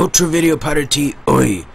Ultra Video Pirate Oi!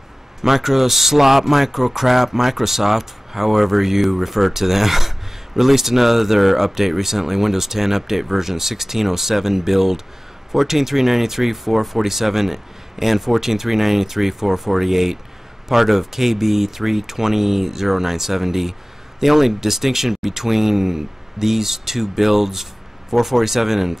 Micro Slop, Micro Crap, Microsoft, however you refer to them, released another update recently, Windows 10 update version 1607 build 14393 447 and 14393 448, part of KB 3200970. The only distinction between these two builds, 447 and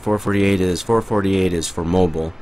448, is 448 is for mobile.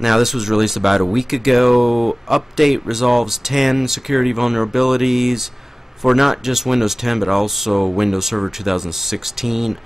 Now this was released about a week ago. Update resolves 10 security vulnerabilities for not just Windows 10 but also Windows Server 2016,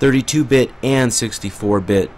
32-bit and 64-bit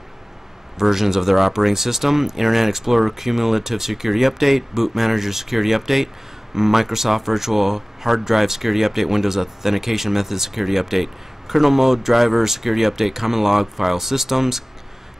versions of their operating system, Internet Explorer Cumulative Security Update, Boot Manager Security Update, Microsoft Virtual Hard Drive Security Update, Windows Authentication Method Security Update, Kernel Mode Driver Security Update, Common Log File Systems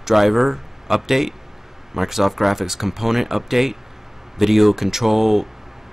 Driver Update, Microsoft Graphics Component Update, Video Control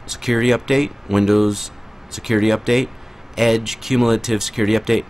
Security Update, Windows Security Update, Edge Cumulative Security Update.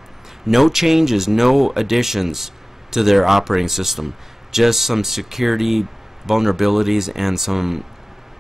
No changes, no additions to their operating system. Just some security vulnerabilities and some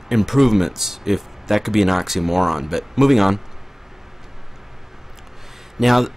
improvements, if that could be an oxymoron. But moving on. Now,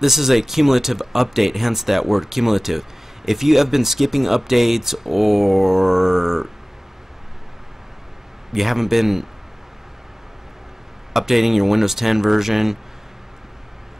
this is a cumulative update, hence that word cumulative if you have been skipping updates or you haven't been updating your Windows 10 version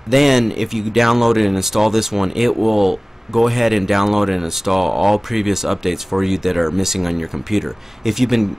then if you download it and install this one it will go ahead and download and install all previous updates for you that are missing on your computer. If you've been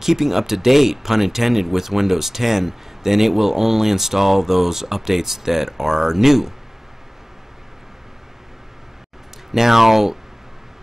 keeping up to date pun intended with Windows 10 then it will only install those updates that are new now,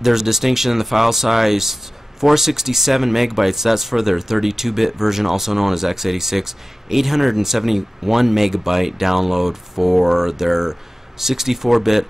there's a distinction in the file size. 467 megabytes, that's for their 32-bit version, also known as x86. 871 megabyte download for their 64-bit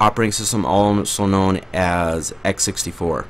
operating system, also known as x64.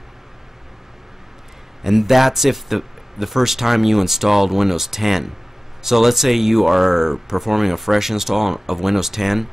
And that's if the the first time you installed Windows 10. So let's say you are performing a fresh install of Windows 10.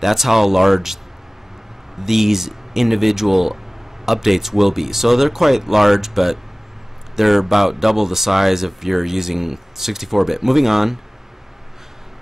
That's how large these individual updates will be. So they're quite large, but they're about double the size if you're using 64-bit. Moving on.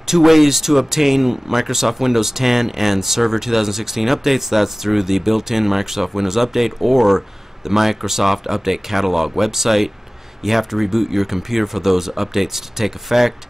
Two ways to obtain Microsoft Windows 10 and Server 2016 updates. That's through the built-in Microsoft Windows Update or the Microsoft Update Catalog website. You have to reboot your computer for those updates to take effect.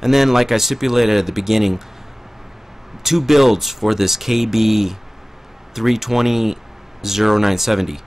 And then, like I stipulated at the beginning, two builds for this KB 320 0970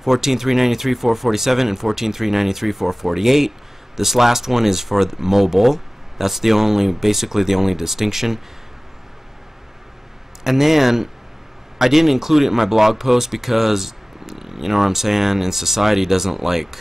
14393 447 and 14393 448 this last one is for mobile. That's the only basically the only distinction. And then I didn't include it in my blog post because you know what I'm saying and society doesn't like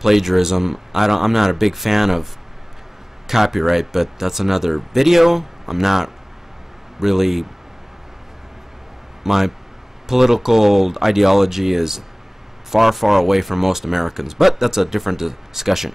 plagiarism. I don't I'm not a big fan of copyright but that's another video. I'm not really my political ideology is far, far away from most Americans, but that's a different discussion.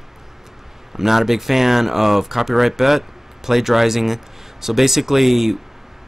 I'm not a big fan of copyright bet, plagiarizing. So basically,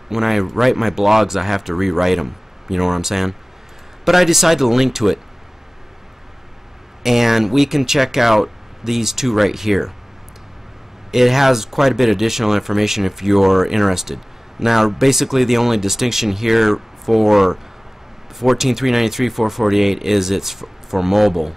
when I write my blogs, I have to rewrite them. You know what I'm saying? But I decide to link to it. And we can check out these two right here. It has quite a bit of additional information if you're interested. Now, basically, the only distinction here for 14393 448 is it's for mobile.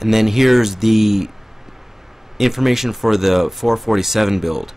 And then here's the information for the 447 build.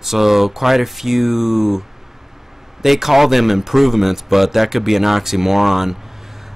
So quite a few they call them improvements but that could be an oxymoron.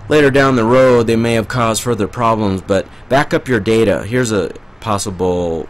Later down the road they may have caused further problems but back up your data. Here's a possible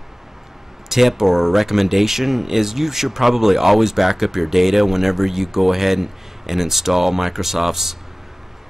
tip or recommendation is you should probably always back up your data whenever you go ahead and, and install Microsoft's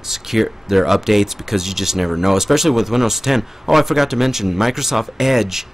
secure their updates because you just never know especially with Windows 10 oh I forgot to mention Microsoft Edge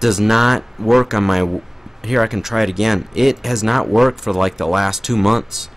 does not work on my here I can try it again. It has not worked for like the last two months.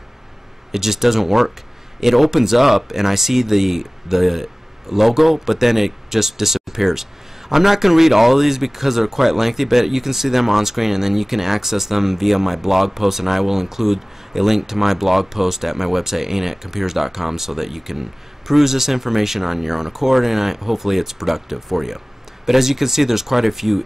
It just doesn't work. It opens up and I see the the logo but then it just disappears I'm not going to read all of these because they're quite lengthy, but you can see them on screen and then you can access them via my blog post and I will include a link to my blog post at my website anetcomputers.com so that you can peruse this information on your own accord and I, hopefully it's productive for you. But as you can see there's quite a few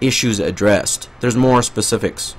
issues addressed. There's more specifics.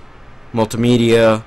Multimedia,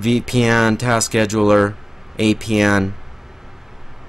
VPN, task scheduler, APN,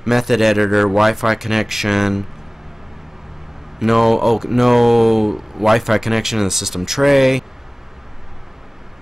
method editor, Wi-Fi connection, no oh, no Wi-Fi connection in the system tray,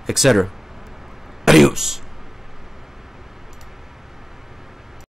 etc. Adios.